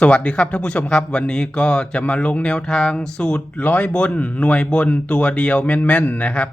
สวัสดีครับท่านผู้ชมครับ วันนี้ก็จะมาลงแนวทางสูตรร้อยบน หน่วยบนตัวเดียวแม่นๆนะครับ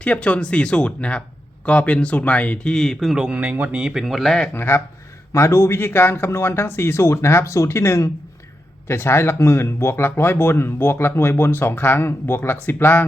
เทียบชน 4 สูตรนะครับ ก็เป็นสูตรใหม่ที่เพิ่งลงในงวดนี้เป็นงวดแรกนะครับ มาดูวิธีการคำนวณทั้ง 4 สูตรนะครับ สูตรที่ 1 จะใช้หลักหมื่น บวกหลักร้อยบน บวกหลักหน่วยบน 2 ครั้ง บวกหลัก 10 ล่าง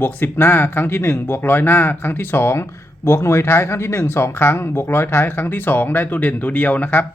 บวก 10 หน้าครั้งที่ 1 บวกร้อยหน้าครั้งที่ 2 บวกหน่วยท้ายครั้งที่ 1 2 ครั้ง บวกร้อยท้ายครั้งที่ 2 ได้ตัวเด่นตัวเดียวนะครับ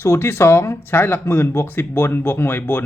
สูตรที่ 2 ใช้หลักหมื่นบวก10 บน บวกหน่วยบน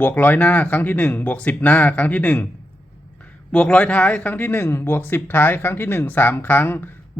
บวกร้อยหน้าครั้งที่ 1 บวก 10 หน้าครั้งที่ 1 บวกร้อยท้ายครั้งที่ 1 บวก 10 ท้ายครั้งที่ 1 3 ครั้ง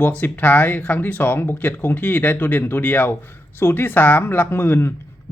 บวก 10 ท้ายครั้งที่ 2 บวก 7 คงที่ได้ตัวเด่นตัวเดียว สูตรที่ 3 หลักหมื่น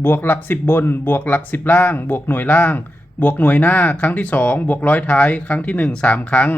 บวกหลัก 10 บน บวกหลัก 10 ล่าง บวกหน่วยล่าง บวกหน่วยหน้าครั้งที่ 2 บวกร้อยท้ายครั้งที่ 1 3 ครั้ง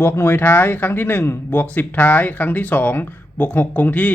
บวกหน่วยท้ายครั้งที่ 1 บวก 10 ท้ายครั้งที่ 2 บวก 6 คงที่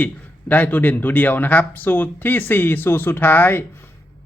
ได้ตัวเด่นตัวเดียวนะครับ สูตรที่ 4 สูตรสุดท้าย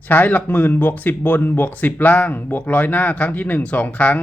ใช้หลักหมื่นบวก 10 บนบวก 10 ล่าง บวกร้อยหน้าครั้งที่ 1 2 ครั้ง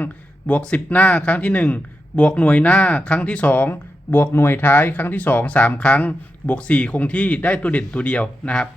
บวก 10 หน้าครั้งที่ 1 บวกหน่วยหน้าครั้งที่ 2 บวกหน่วยท้ายครั้งที่ 2 3 ครั้ง บวก 4 คงที่ได้ตัวเด่นตัวเดียวนะครับ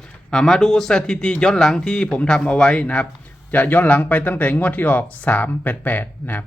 มาดูสถิติย้อนหลังที่ผมทำเอาไว้นะครับ จะย้อนหลังไปตั้งแต่งวดที่ออก 388 นะครับ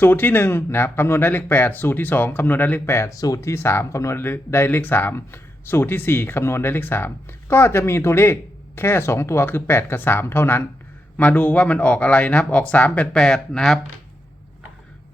สูตรที่1นะครับคำนวณได้เลข 8 สูตรที่ 2คำนวณได้เลข 8 สูตรที่ 3คำนวณได้เลข 3 สูตรที่ 4 คำนวณได้เลข 3 ก็จะมีตัวเลขแค่ 2 ตัวคือ 8 กับ 3 เท่านั้น มาดูว่ามันออกอะไรนะครับ ออก 388 นะครับ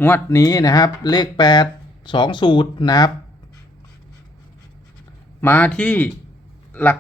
งวดนี้นะครับ เลข 8 2 สูตรนะครับ มาที่หลัก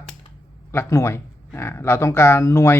หลักหน่วยอ่าเราต้องการหน่วย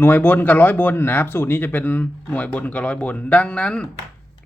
หน่วยบนกับร้อยบนนะครับ สูตรนี้จะเป็นหน่วยบนกับร้อยบน ดังนั้น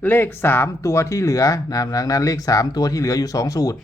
เลข 3 ตัวที่เหลือนะดังนั้นเลข 3 ตัวที่เหลืออยู่ 2 สูตร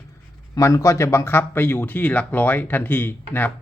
มันก็จะบังคับไปอยู่ที่หลักร้อยทันทีนะครับ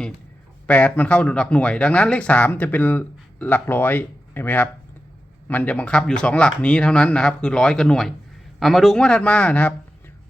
นี่แปดมันเข้าหลักหน่วย ดังนั้นเลข3จะเป็นหลักร้อยเห็นไหมครับ มันจะบังคับอยู่2หลักนี้เท่านั้นนะครับ คือร้อยกับหน่วย เอามาดูงว่าถัดมานะครับ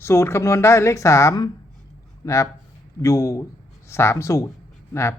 สูตรคำนวณได้เลข3นะครับ อยู่3สูตรนะครับ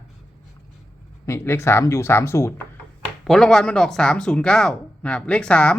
นี่เลขสามอยู่สามสูตร ผลรางวัลมันออกสามศูนย์เก้านะครับ เลขสาม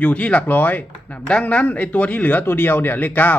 อยู่ที่หลักร้อยนะดังนั้นไอตัวที่เหลือตัวเดียวเนี่ยเลขเก้า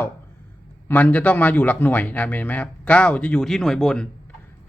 มันจะต้องมาอยู่หลักหน่วยนะเห็นไหมครับเก้าจะอยู่ที่หน่วยบน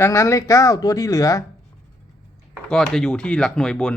ดังนั้นเลขเก้าตัวที่เหลือ ก็จะอยู่ที่หลักหน่วยบน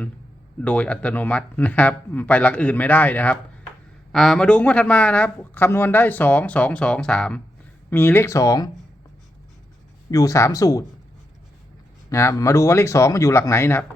โดยอัตโนมัตินะครับ ไปหลักอื่นไม่ได้นะครับามาดูงวดถัดมานะครับคำนวณได้สองสองสองสามมีเลขสองอยู่สามสูตรนะครับมาดูว่าเลข2มันอยู่หลักไหนนะครับ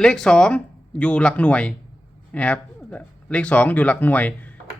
เลข2อยู่หลักหน่วยนะครับ เลข 2 อยู่หลักหน่วย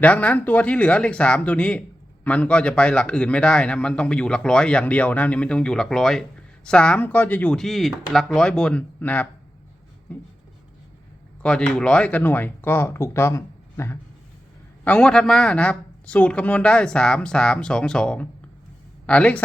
ดังนั้นตัวที่เหลือเลข 3 ตัวนี้ มันก็จะไปหลักอื่นไม่ได้นะ มันต้องไปอยู่หลักร้อยอย่างเดียวนะนี่ไม่ต้องอยู่หลักร้อย 3 ก็จะอยู่ที่หลักร้อยบนนะครับ ก็จะอยู่ร้อยกับหน่วยก็ถูกต้องนะครับเอางวดถัดมานะครับ สูตรคำนวณได้ 3 3 2 2อ่าเลข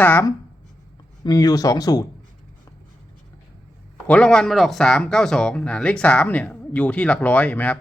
3 มีอยู่ 2 สูตร ผลรางวัลมันออกสามเก้าสองนะเลขสามเนี่ย อยู่ที่หลักร้อยเห็นไหมครับ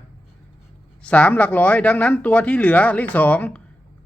สามหลักร้อย ดังนั้นตัวที่เหลือเลขสอง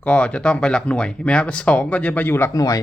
ก็จะต้องไปหลักหน่วยเห็นไหมครับสองก็จะมาอยู่หลักหน่วย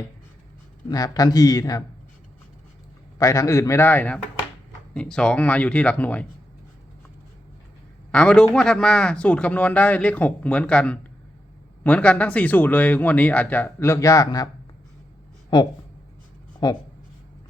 นะครับทันทีนะครับ ไปทางอื่นไม่ได้นะครับนี่สองมาอยู่ที่หลักหน่วยอามาดูงวดถัดมาสูตรคำนวณได้เลขหกเหมือนกัน เหมือนกันทั้งสี่สูตรเลยงวดนี้อาจจะเลือกยากนะครับหกหก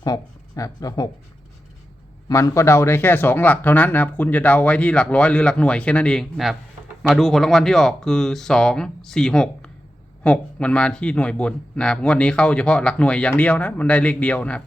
หกนะครับแล้วหก มันก็เดาได้แค่ 2 หลักเท่านั้นนะครับ คุณจะเดาไว้ที่หลักร้อยหรือหลักหน่วยแค่นั้นเองนะครับ มาดูผลรางวัลที่ออกคือ 2 4 6 6 มันมาที่หน่วยบนนะครับงวดนี้เข้าเฉพาะหลักหน่วยอย่างเดียวนะมันได้เลขเดียวนะครับ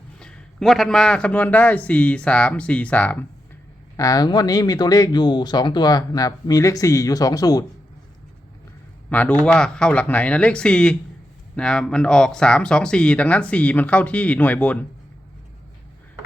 งวดถัดมาคำนวณได้ 4 3 4 3อ่างวดนี้มีตัวเลขอยู่ 2 ตัวนะครับมีเลข 4 อยู่ 2 สูตร มาดูว่าเข้าหลักไหนนะเลข4นะครับมันออก 3 2 4 ดังนั้น 4 มันเข้าที่หน่วยบน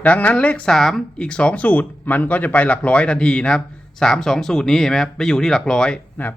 ดังนั้นเลข 3 อีก 2 สูตรมันก็จะไปหลักร้อยทันทีนะครับ3 2 สูตรนี้เห็นไหมครับไปอยู่ที่หลักร้อยนะครับ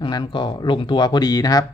ดังนั้นก็ลงตัวพอดีนะครับ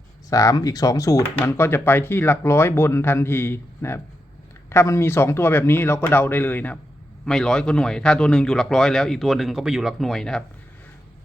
3 อีก 2 สูตรมันก็จะไปที่หลักร้อยบนทันทีนะครับถ้ามันมี 2 ตัวแบบนี้เราก็เดาได้เลยนะครับ ไม่ร้อยก็หน่วย ถ้าตัวหนึ่งอยู่หลักร้อยแล้วอีกตัวหนึ่งก็ไปอยู่หลักหน่วยนะครับ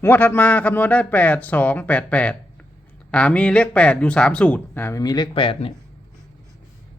งวดถัดมาคำนวณได้ 8 2 8 8อ่ามีเลข 8 อยู่ 3 สูตรอ่ามีเลข8เนี่ย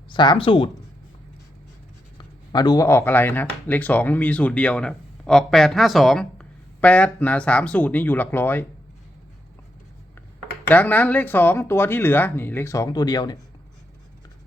3สูตร มาดูว่าออกอะไรนะครับ เลขสองมีสูตรเดียวนะออกแปดห้าสองแปดนะสามสูตรนี้อยู่หลักร้อย ดังนั้นเลขสองตัวที่เหลือนี่เลขสองตัวเดียวเนี่ย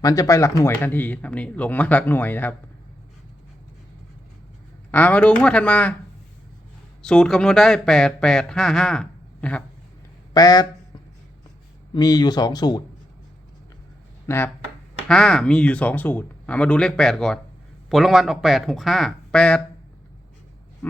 มันจะไปหลักหน่วยทันทีนะครับนี่ลงมาหลักหน่วยนะครับอามาดูงวดถัดมา สูตรคำนวณได้แปดแปดห้าห้านะครับแปดมีอยู่สองสูตรนะครับห้ามีอยู่สองสูตรามาดูเลขแปดก่อน ผลรางวัลออกแปดหกห้าแปด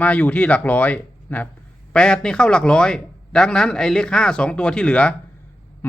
มาอยู่ที่หลักร้อยนะครับแปดนี่เข้าหลักร้อย ดังนั้นไอ้เลขห้าสองตัวที่เหลือ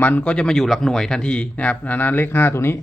มันก็จะมาอยู่หลักหน่วยทันทีนะครับนั้นเลขห้าตัวนี้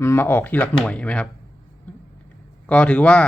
มันมาออกที่หลักหน่วยไหมครับ ก็ถือว่า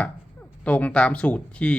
ตรงตามสูตรที่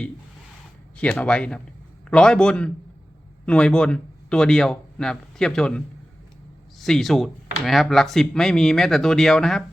เขียนเอาไว้นะครับร้อยบนหน่วยบนตัวเดียวนะครับ เทียบชนสี่สูตรนไหมครับ หลักสิบไม่มีแม้แต่ตัวเดียวนะครับ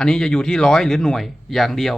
อันนี้จะอยู่ที่ร้อยหรือหน่วยอย่างเดียว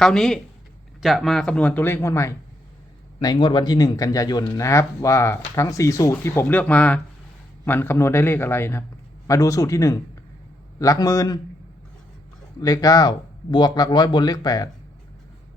คราวนี้จะมาคำนวณตัวเลขงวดใหม่ ในงวดวันที่หนึ่งกันยายนนะครับ ว่าทั้งสี่สูตรที่ผมเลือกมา มันคำนวณได้เลขอะไรนะครับ มาดูสูตรที่หนึ่งหลักหมื่นเลขเก้าบวกหลักร้อยบนเลขแปด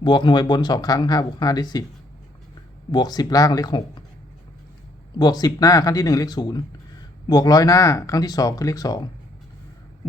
บวกหน่วยบนสองครั้งห้าบวกห้าได้สิบบวกสิบล่างเลขหกบวกสิบหน้าครั้งที่หนึ่งเลขศูนย์บวกร้อยหน้าครั้งที่สองคือเลขสอง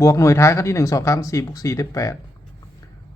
บวกหน่วยท้ายครั้งที่หนึ่งสองครั้งสี่บวกสี่ได้แปด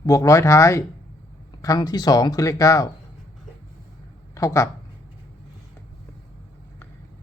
บวกร้อยท้ายครั้งที่สองคือเลขเก้าเท่ากับ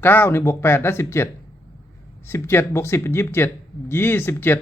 เก้าในบวกแปดได้สิบเจ็ดสิบเจ็ดบวกสิบเป็นยี่สิบเจ็ดยี่สิบเจ็ด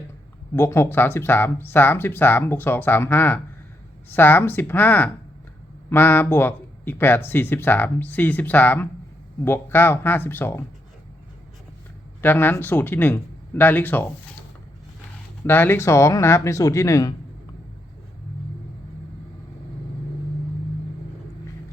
บวกหกสามสิบสามสามสิบสามบวกสองสามห้าสามสิบห้ามาบวกอีกแปดสี่สิบสามสี่สิบสามบวกเก้าห้าสิบสองดังนั้นสูตรที่หนึ่งได้เลขสอง ได้เลขสองนะครับในสูตรที่หนึ่ง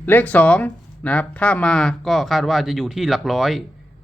เลขสองนะครับ ถ้ามาก็คาดว่าจะอยู่ที่หลักร้อย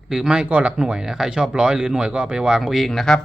หรือไม่ก็หลักหน่วยนะใครชอบร้อยหรือหน่วยก็เอาไปวางเอาเองนะครับ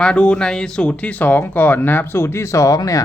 มาดูในสูตรที่สองก่อนนะครับ สูตรที่สองเนี่ย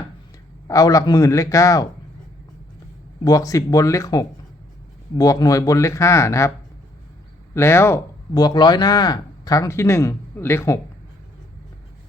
เอาหลักหมื่นเลขเก้าบวกสิบบนเลขหกบวกหน่วยบนเลขห้านะครับ แล้วบวกร้อยหน้าครั้งที่หนึ่งเลขหก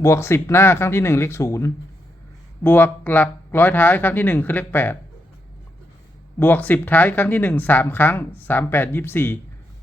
บวกสิบหน้าครั้งที่หนึ่งเลขศูนย์บวกหลักร้อยท้ายครั้งที่หนึ่งคือเลขแปดบวกสิบท้ายครั้งที่หนึ่งสามครั้งสามแปดยี่สี่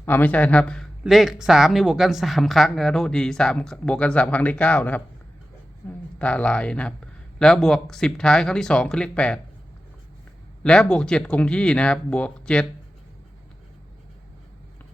อ๋อไม่ใช่นะครับ เลขสามนี่บวกกันสามครั้งนะครับโทษดีสามบวกกันสามครั้งได้เก้านะครับ ตาลายนะครับ แล้วบวกสิบท้ายครั้งที่สองคือเลขแปดแล้วบวกเจ็ดคงที่นะครับ บวกเจ็ด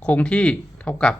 คงที่เท่ากับ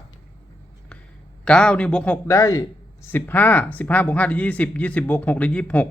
เก้านี่บวกหกได้ สิบห้าสิบห้าบวกห้าได้ยี่สิบยี่สิบบวกหกได้ยี่สิบหก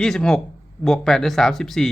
ยี่สิบหกบวกแปดได้สามสิบสี่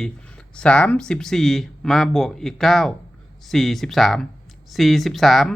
สามสิบสี่มาบวกอีกเก้าสี่สิบสามสี่สิบสาม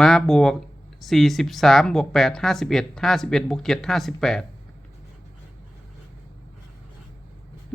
มาบวกสี่สิบสามบวกแปดห้าสิบเอ็ดห้าสิบเอ็ดบวกเจ็ดห้าสิบแปด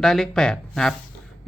ได้เลขแปดนะครับ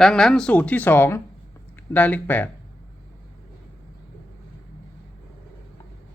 ดังนั้นสูตรที่สองได้เลขแปด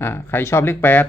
อ่าใครชอบเลขแปด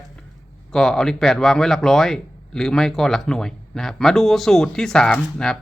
ก็เอาเลขแปดวางไว้หลักร้อย หรือไม่ก็หลักหน่วยนะครับ มาดูสูตรที่สามนะครับ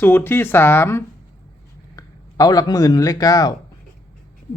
สูตรที่สามเอาหลักหมื่นเลขเก้า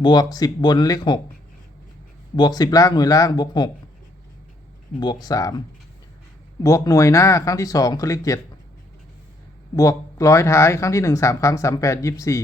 บวกสิบบนเลขหกบวกสิบล่างหน่วยล่างบวกหกบวกสามบวกหน่วยหน้าครั้งที่สองคือเลขเจ็ดบวกร้อยท้ายครั้งที่หนึ่งสามครั้งสามแปดยี่สิบสี่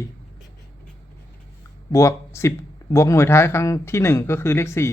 บวกสิบบวกหน่วยท้ายครั้งที่หนึ่งก็คือเลขสี่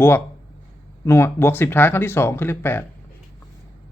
บวก หน่วยบวกสิบท้ายครั้งที่สองคือเลขแปด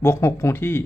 บวกหกคงที่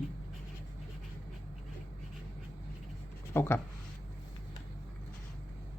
เท่ากับ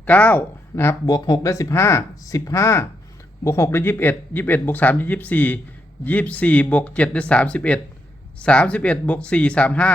เก้านะครับบวกหกได้สิบห้าสิบห้าบวกหกได้ยี่สิบเอ็ดยี่สิบเอ็ดบวกสามได้ยี่สิบสี่ยี่สิบสี่บวกเจ็ดได้สามสิบเอ็ดสามสิบเอ็ดบวกสี่สามห้า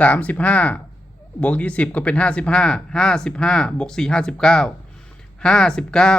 สามสิบห้าบวกยี่สิบก็เป็นห้าสิบห้าห้าสิบห้าบวกสี่ห้าสิบเก้าห้าสิบเก้า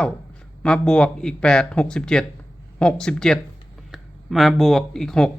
มาบวกอีกแปดหกสิบเจ็ด หกสิบเจ็ดมาบวกอีกหก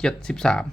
เจ็ดสิบสาม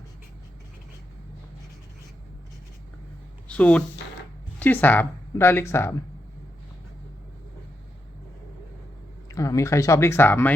สูตรที่สามได้เลขสามมีใครชอบเลขสามไหม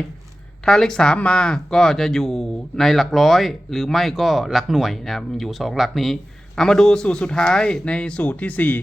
ถ้าเลขสามมาก็จะอยู่ในหลักร้อย หรือไม่ก็หลักหน่วยนะอยู่สองหลักนี้ เอามาดูสูตรสุดท้ายในสูตรที่สี่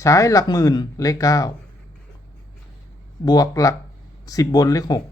ใช้หลักหมื่นเลขเก้าบวกหลักสิบบนเลขหก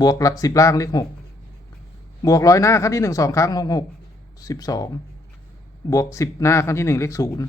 บวกหลักสิบล่างเลขหกบวกร้อยหน้าครั้งที่หนึ่งสองครั้งหกหกสิบสองบวกสิบหน้าครั้งที่หนึ่งเลขศูนย์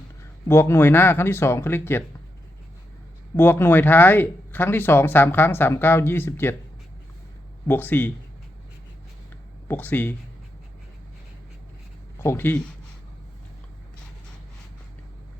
บวกหน่วยหน้าครั้งที่สองคือเลขเจ็ดบวกหน่วยท้ายครั้งที่สองสามครั้งสามเก้ายี่สิบเจ็ดบวกสี่บวกสี่คงที่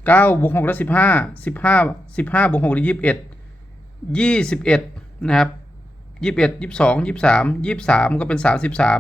เก้าบวกหกแล้วสิบห้าสิบห้าสิบห้าบวกหกได้ยี่สิบเอ็ดยี่สิบเอ็ดนะครับ ยี่สิบเอ็ดยี่สิบสองยี่สิบสามยี่สิบสามก็เป็นสามสิบสาม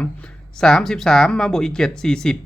สามสิบสามมาบวกอีกเจ็ดสี่สิบ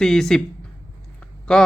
สี่สิบก็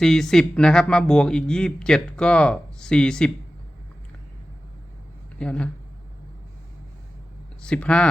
สี่สิบนะครับ มาบวกอีกยี่สิบเจ็ดก็สี่สิบเดี๋ยวนะสิบห้า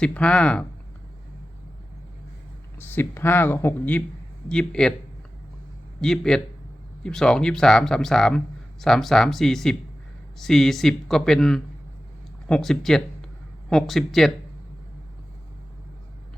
สิบห้าสิบห้าก็หกยี่ยี่สิบเอ็ดยี่สิบเอ็ดยี่สิบสองยี่สิบสามสามสามสามสามสี่สิบสี่สิบก็เป็น หกสิบเจ็ดหกสิบเจ็ด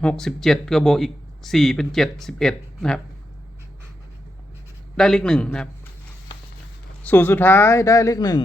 หกสิบเจ็ดก็บวกอีกสี่เป็นเจ็ดสิบเอ็ดนะครับ ได้เลขหนึ่งนะครับ สูตรสุดท้ายได้เลขหนึ่ง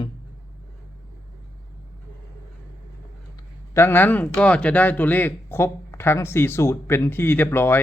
ดังนั้นก็จะได้ตัวเลขครบทั้ง 4 สูตรเป็นที่เรียบร้อย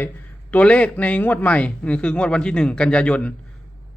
ตัวเลขในงวดใหม่นี่คืองวดวันที่ 1 กันยายน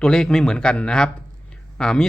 ตัวเลขไม่เหมือนกันนะครับอ่ามี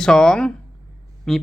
2 มี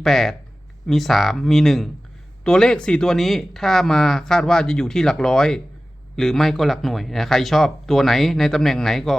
8 มี 3 มี 1 ตัวเลข 4 ตัวนี้ถ้ามาคาดว่าจะอยู่ที่หลักร้อย หรือไม่ก็หลักหน่วยนะใครชอบตัวไหนในตำแหน่งไหนก็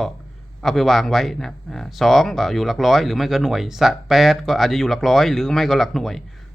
เอาไปวางไว้นะครับสองก็อยู่หลักร้อย หรือไม่ก็หน่วยสะแปดก็อาจจะอยู่หลักร้อย หรือไม่ก็หลักหน่วย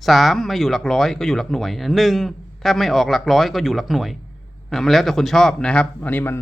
สามไม่อยู่หลักร้อยก็อยู่หลักหน่วยหนึ่งถ้าไม่ออกหลักร้อยก็อยู่หลักหน่วยมันแล้วแต่คนชอบนะครับ อันนี้มัน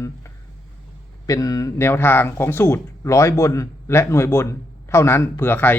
เป็นแนวทางของสูตรร้อยบนและหน่วยบนเท่านั้นเผื่อใคร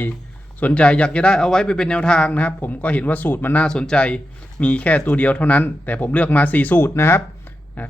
สนใจอยากจะได้เอาไว้ไปเป็นแนวทางนะครับ ผมก็เห็นว่าสูตรมันน่าสนใจ มีแค่ตัวเดียวเท่านั้น แต่ผมเลือกมา 4 สูตรนะครับ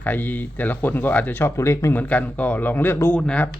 ใครแต่ละคนก็อาจจะชอบตัวเลขไม่เหมือนกันก็ลองเลือกดูนะครับ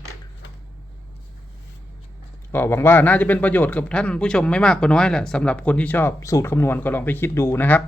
ก็หวังว่าน่าจะเป็นประโยชน์กับท่านผู้ชมไม่มากก็น้อยแหละสำหรับคนที่ชอบสูตรคำนวณก็ลองไปคิดดูนะครับ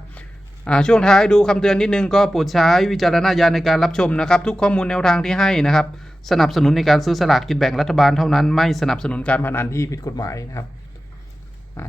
ช่วงท้ายดูคำเตือนนิดนึงก็โปรดใช้วิจารณญาณในการรับชมนะครับ ทุกข้อมูลแนวทางที่ให้นะครับ สนับสนุนในการซื้อสลากกินแบ่งรัฐบาลเท่านั้นไม่สนับสนุนการพนันที่ผิดกฎหมายนะครับ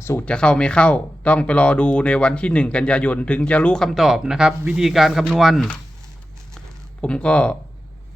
สูตรจะเข้าไม่เข้า ต้องไปรอดูในวันที่ 1 กันยายนถึงจะรู้คำตอบนะครับ วิธีการคำนวณ ผมก็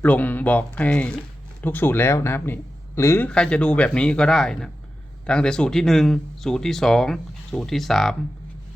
ลงบอกให้ทุกสูตรแล้วนะครับนี่หรือใครจะดูแบบนี้ก็ได้นะตั้งแต่สูตรที่หนึ่งสูตรที่สองสูตรที่สาม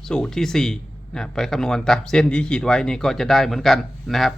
สูตรที่สี่นะไปคำนวณตามเส้นที่ขีดไว้นี่ก็จะได้เหมือนกันนะครับ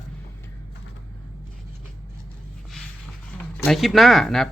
ในคลิปหน้านะครับ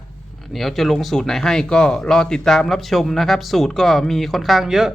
เดี๋ยวจะลงสูตรไหนให้ก็รอติดตามรับชมนะครับ สูตรก็มีค่อนข้างเยอะ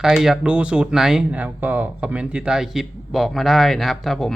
ใครอยากดูสูตรไหนนะครับก็คอมเมนต์ที่ใต้คลิปบอกมาได้นะครับ ถ้าผม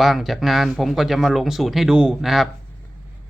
ว่างจากงานผมก็จะมาลงสูตรให้ดูนะครับ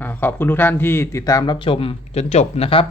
อขอบคุณทุกท่านที่ติดตามรับชมจนจบนะครับ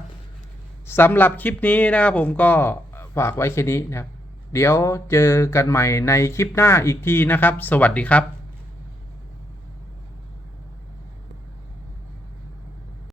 สำหรับคลิปนี้นะครับผมก็ฝากไว้แค่นี้นะครับ เดี๋ยวเจอกันใหม่ในคลิปหน้าอีกทีนะครับ สวัสดีครับ